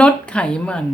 ลดไขมัน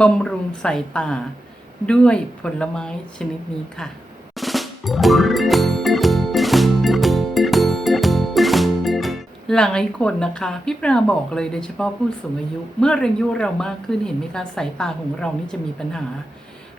บำรุงสายตา ด้วยผลไม้ชนิดนี้ค่ะ หลายคนนะคะ พี่ปราบอกเลยโดยเฉพาะผู้สูงอายุ เมื่ออายุเรามากขึ้นเห็นไหมคะสายตาของเรานี่จะมีปัญหา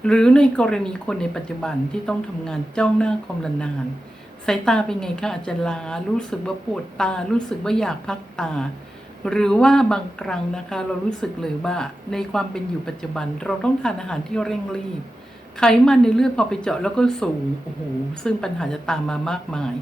หรือในกรณีคนในปัจจุบันที่ต้องทำงานจ้องหน้าคอมนานๆสายตาเป็นไงคะอาจจะล้ารู้สึกว่าปวดตา รู้สึกว่าอยากพักตา หรือว่าบางครั้งนะคะเรารู้สึกเลยว่าในความเป็นอยู่ปัจจุบัน เราต้องทานอาหารที่เร่งรีบ ไขมันในเลือดพอไปเจาะแล้วก็สูงโอ้โหซึ่งปัญหาจะตามมามากมาย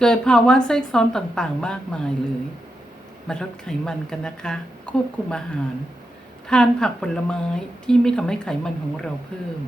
เกิดภาวะแทรกซ้อนต่างๆ มากมายเลย มาลดไขมันกันนะคะ ควบคุมอาหาร ทานผักผลไม้ที่ไม่ทำให้ไขมันของเราเพิ่ม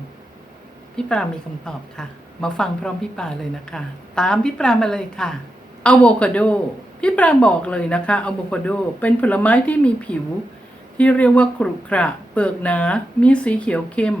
พี่ปรามีคำตอบค่ะ มาฟังพร้อมพี่ปราเลยนะคะ ตามพี่ปรามาเลยค่ะอะโวคาโด พี่ปราบอกเลยนะคะอะโวคาโดเป็นผลไม้ที่มีผิว ที่เรียกว่าขรุขระ เปลือกหนา มีสีเขียวเข้ม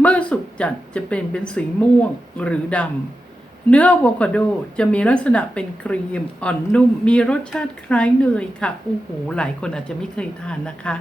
เมื่อสุกจัดจะเป็นเป็นสีม่วงหรือดำเนื้ออะโวคาโดจะมีลักษณะเป็นครีมอ่อนนุ่ม มีรสชาติคล้ายเนยค่ะโอ้โหหลายคนอาจจะไม่เคยทานนะคะ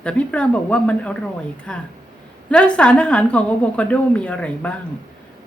แต่พี่ปราบอกว่ามันอร่อยค่ะ แล้วสารอาหารของอะโวคาโดมีอะไรบ้าง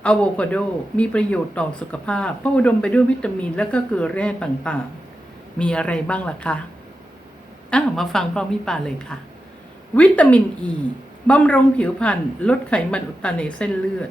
อะโวคาโดมีประโยชน์ต่อสุขภาพเพราะอุดมไปด้วยวิตามินและก็เกลือแร่ต่างๆ มีอะไรบ้างล่ะคะอ้ามาฟังพร้อมพี่ปาเลยค่ะ วิตามินอ e, ีบำรุงผิวพรรณลดไขมันอุดตันในเส้นเลือด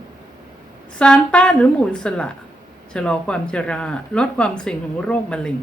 สารต้านหรือมูลสละชะลอความชรา ลดความเสี่ยงของโรคมะเร็ง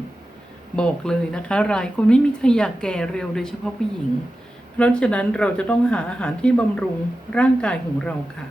บอกเลยนะคะหลายคนไม่มีใครอยากแก่เร็วโดยเฉพาะผู้หญิง เพราะฉะนั้นเราจะต้องหาอาหารที่บำรุงร่างกายของเราค่ะ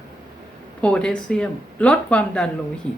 โพแทสเซียม ลดความดันโลหิต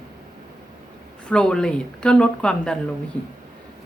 โฟลเลตก็ลดความดันโลหิต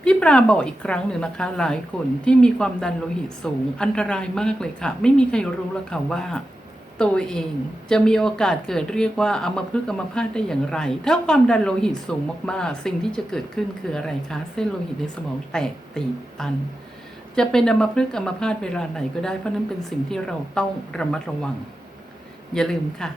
พี่ปราบอกอีกครั้งหนึ่งนะคะ หลายคนที่มีความดันโลหิตสูงอันตรายมากเลยค่ะ ไม่มีใครรู้ล้วค่ะว่า ตัวเองจะมีโอกาสเกิดเรียกว่าอัมพฤกษ์อัมพาตได้อย่างไร ถ้าความดันโลหิตสูงมากๆ สิ่งที่จะเกิดขึ้นคืออะไรคะ เส้นโลหิตในสมองแตกตีบตัน จะเป็นอัมพฤกษ์อัมพาตเวลาไหนก็ได้เพราะนั้นเป็นสิ่งที่เราต้องระมัดระวัง อย่าลืมค่ะ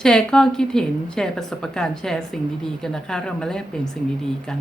แชร์ข้อคิดเห็นแชร์ประสบการณ์แชร์สิ่งดีๆ กันนะคะ เรามาแลกเปลี่ยนสิ่งดีๆ กัน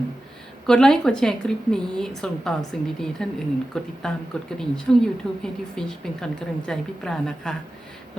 กดไลค์กดแชร์คลิปนี้ ส่งต่อสิ่งดีๆ ท่านอื่น กดติดตามกดกระดิ่งช่อง YouTube h e a d y Fish เป็นการกำลังใจพี่ปรานะคะ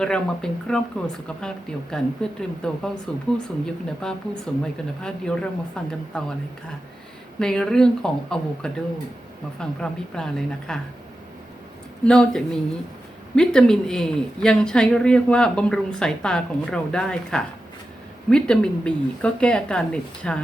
เรามาเป็นครอบครัวสุขภาพเดียวกัน เพื่อเตรียมตัวเข้าสู่ผู้สูงอายุคุณภาพผู้สูงวัยคุณภาพเดียวเรามาฟังกันต่อเลยค่ะ ในเรื่องของอะโวคาโดมาฟังพร้อมพี่ปราเลยนะคะ นอกจากนี้ วิตามิน A ยังใช้เรียกว่าบำรุงสายตาของเราได้ค่ะ วิตามิน B ก็แก้อาการเหน็บชา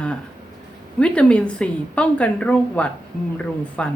วิตามิน C ป้องกันโรคหวัดบำรุงฟัน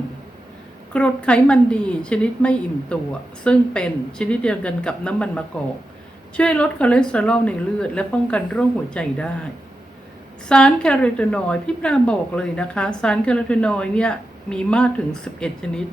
กรดไขมันดีชนิดไม่อิ่มตัว ซึ่งเป็นชนิดเดียวกันกับน้ำมันมะกอก ช่วยลดคอเลสเตอรอลในเลือด และป้องกันโรคหัวใจได้ สารแคโรทีนอยด์พี่ปราบอกเลยนะคะ สารแคโรทีนอยด์เนี่ยมีมากถึง 11 ชนิด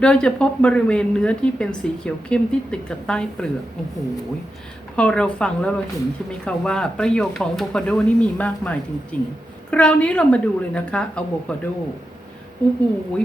โดยจะพบบริเวณเนื้อที่เป็นสีเขียวเข้มที่ติดกับใต้เปลือก โอ้โห พอเราฟังแล้วเราเห็นใช่ไหมคะว่า ประโยชน์ของโวคาโดนี่มีมากมายจริง ๆ คราวนี้เรามาดูเลยนะคะอะโวคาโดโอ้โห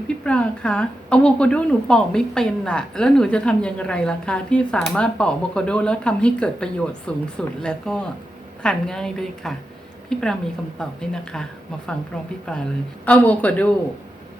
พี่ปลาคะอะโวคาโดหนูปอกไม่เป็นอะแล้วหนูจะทำอย่างไรล่ะคะ ที่สามารถปอกอะโวคาโดแล้วทำให้เกิดประโยชน์สูงสุดแล้วก็ทานง่ายด้วยค่ะ พี่ปลามีคำตอบให้นะคะ มาฟังพร้อมพี่ปลาเลยอะโวคาโด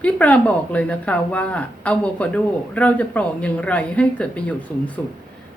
พี่ปลาบอกเลยนะคะว่าอะโวคาโดเราจะปอกอย่างไรให้เกิดประโยชน์สูงสุด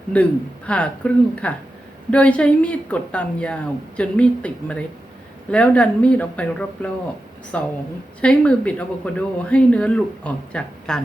1. ผ่าครึ่งค่ะ โดยใช้มีดกดตามยาวจนมีดติดเมล็ด แล้วดันมีดออกไปรอบๆ 2. ใช้มือบิดอะโวคาโดให้เนื้อหลุดออกจากกัน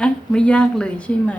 อะไม่ยากเลยใช่ไหม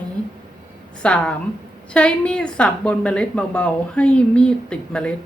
3. ใช้มีดสับบนเมล็ดเบาๆ ให้มีดติดเมล็ด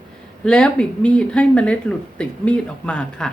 แล้วบิดมีดให้เมล็ดหลุดติดมีดออกมาค่ะ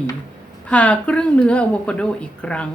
4. ผ่าครึ่งเนื้ออะโวคาโดอีกครั้ง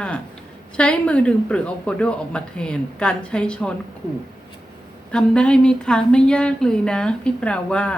5. ใช้มือดึงเปลือกอะโวคาโดออกมาแทน การใช้ช้อนขูดทำได้ไหมคะ ไม่ยากเลยนะ พี่ปราว่า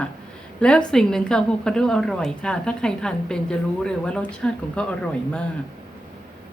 แล้วสิ่งหนึ่งคืออะโวคาโดอร่อยค่ะ ถ้าใครทานเป็นจะรู้เลยว่ารสชาติของเขาอร่อยมาก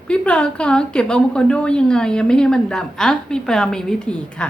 พี่ปลาคะเก็บอะโวคาโดยังไงไม่ให้มันดำอะพี่ปลามีวิธีค่ะ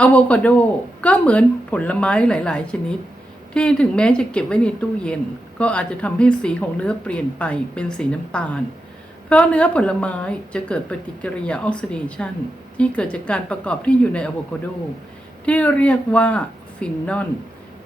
อะโวคาโดก็เหมือนผลไม้หลาย ๆ ชนิด ที่ถึงแม้จะเก็บไว้ในตู้เย็น ก็อาจจะทำให้สีของเนื้อเปลี่ยนไปเป็นสีน้ำตาล เพราะเนื้อผลไม้จะเกิดปฏิกิริยาออกซิเดชันที่เกิดจากการประกอบที่อยู่ในอะโวคาโดที่เรียกว่าฟินนอล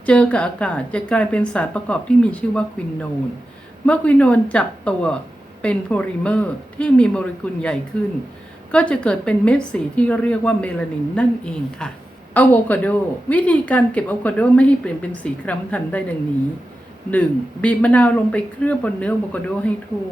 เจอกับอากาศจะกลายเป็นสารประกอบที่มีชื่อว่าควินโนน เมื่อควินโนนจับตัวเป็นโพลิเมอร์ที่มีโมเลกุลใหญ่ขึ้น ก็จะเกิดเป็นเม็ดสีที่เรียกว่าเมลานินนั่นเองค่ะอะโวคาโด วิธีการเก็บอะโวคาโดไม่ให้เปลี่ยนเป็นสีคล้ำทันได้ดังนี้ 1. บีบมะนาวลงไปเคลือบบนเนื้ออะโวคาโดให้ทั่ว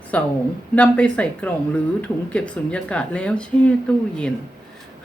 2. นำไปใส่กล่องหรือถุงเก็บสุญญากาศแล้วแช่ตู้เย็น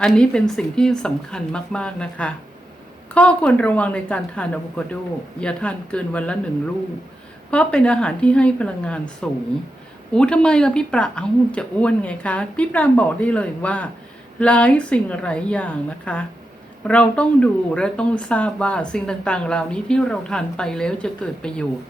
อันนี้เป็นสิ่งที่สำคัญมาก ๆ นะคะ ข้อควรระวังในการทานอะโวคาโด อย่าทานเกินวันละหนึ่งลูก เพราะเป็นอาหารที่ให้พลังงานสูง อู้ทำไมล่ะพี่ปราเอ้าจะอ้วนไงคะ พี่ปราบอกได้เลยว่า หลายสิ่งหลายอย่างนะคะ เราต้องดูและต้องทราบว่าสิ่งต่างๆ เหล่านี้ที่เราทานไปแล้วจะเกิดประโยชน์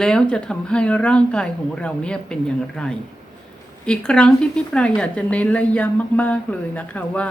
แล้วจะทำให้ร่างกายของเราเนี่ยเป็นอย่างไร อีกครั้งที่พี่ปราอยากจะเน้นและย้ำมาก ๆเลยนะคะว่า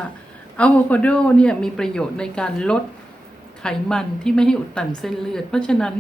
อะโวคาโดเนี่ยมีประโยชน์ในการลด มันที่ไม่ให้อุดตันเส้นเลือด เพราะฉะนั้น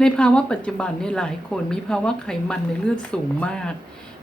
ในภาวะปัจจุบันเนี่ยหลายคนมีภาวะไขมันในเลือดสูงมาก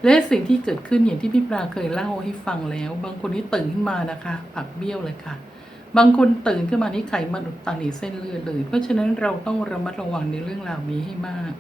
และสิ่งที่เกิดขึ้นอย่างที่พี่ปราเคยเล่าให้ฟังแล้ว บางคนนี่ตื่นขึ้นมานะคะปักเบี้ยวเลยค่ะ บางคนตื่นขึ้นมานี่ไขมันอุดตันในเส้นเลือดเลย เพราะฉะนั้นเราต้องระมัดระวังในเรื่องราวนี้ให้มาก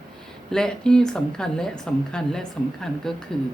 และที่สำคัญและสำคัญและสำคัญก็คือ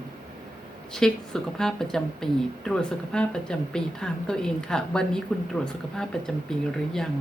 เช็คสุขภาพประจำปี ตรวจสุขภาพประจำปีถามตัวเองค่ะ วันนี้คุณตรวจสุขภาพประจำปีหรือยัง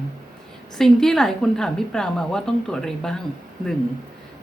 สิ่งที่หลายคนถามพี่ปรามาว่าต้องตรวจอะไรบ้างหนึ่ง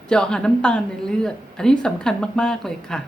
เจาะหาน้ำตาลในเลือด อันนี้สำคัญมากๆเลยค่ะ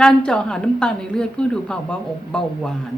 การเจาะหาน้ำตาลในเลือดเพื่อดูภาวะเบาหวาน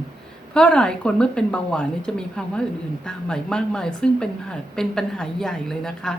เพราะหลายคนเมื่อเป็นเบาหวานเนี่ยจะมีภาวะอื่นๆ ตามมาอีกมากมาย ซึ่งเป็นปัญหาเป็นปัญหาใหญ่เลยนะคะ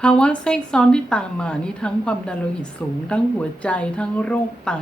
ภาวะแทรกซ้อนที่ตามมานี่ทั้งความดันโลหิตสูง ทั้งหัวใจ ทั้งโรคไต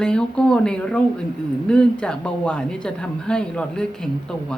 แล้วก็ในโรคอื่นๆ เนื่องจากเบาหวานนี่จะทำให้หลอดเลือดแข็งตัว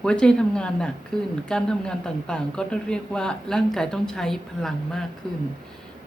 หัวใจทำงานหนักขึ้น การทำงานต่างๆ ก็ต้องเรียกว่าร่างกายต้องใช้พลังมากขึ้น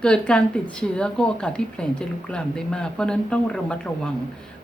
เกิดการติดเชื้อก็โอกาสที่แผลจะลุกลามได้มาก เพราะฉะนั้นต้องระมัดระวัง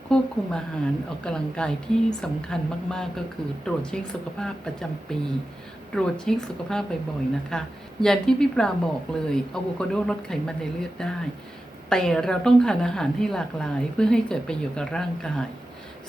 ควบคุมอาหารออกกำลังกายที่สำคัญมาก ๆ ก็คือตรวจเช็คสุขภาพประจำปี ตรวจเช็คสุขภาพบ่อยๆนะคะ อย่างที่พี่ปลาบอกเลยอะโวคาโดลดไขมันในเลือดได้ แต่เราต้องทานอาหารให้หลากหลายเพื่อให้เกิดประโยชน์กับร่างกาย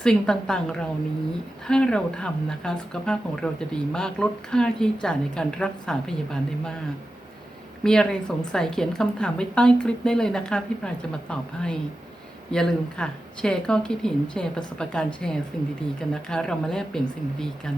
สิ่งต่างๆเหล่านี้ถ้าเราทำนะคะ สุขภาพของเราจะดีมากลดค่าใช้จ่ายในการรักษาพยาบาลได้มาก มีอะไรสงสัยเขียนคำถามไว้ใต้คลิปได้เลยนะคะ พี่ปลาจะมาตอบให้ อย่าลืมค่ะ แชร์ข้อคิดเห็นแชร์ประสบการณ์แชร์สิ่งดีๆกันนะคะ เรามาแลกเปลี่ยนสิ่งดีๆกัน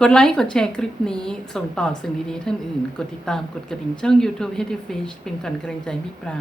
กดไลค์ กดแชร์คลิปนี้ ส่งต่อสิ่งดีๆท่านอื่น กดติดตามกดกระดิ่งช่อง YouTube h e a d y Fish เป็นการเกรงใจพี่ปลา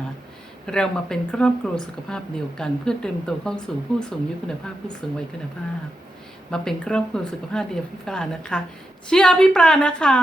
เรามาเป็นครอบครัวสุขภาพเดียวกัน เพื่อเตรียมตัวเข้าสู่ผู้สูงอายุคุณภาพผู้สูงวัยคุณภาพ มาเป็นครอบครัวสุขภาพเดียวพี่ปลานะคะ เชื่อพี่ปลานะคะ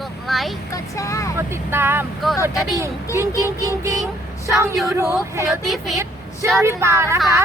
กดไลค์ กดแชร์ กดติดตาม กดกระดิ่ง กิ้งกิ้งกิ้งกิ้งช่อง YouTube Healthy Fit เชื่อพี่ปานะคะ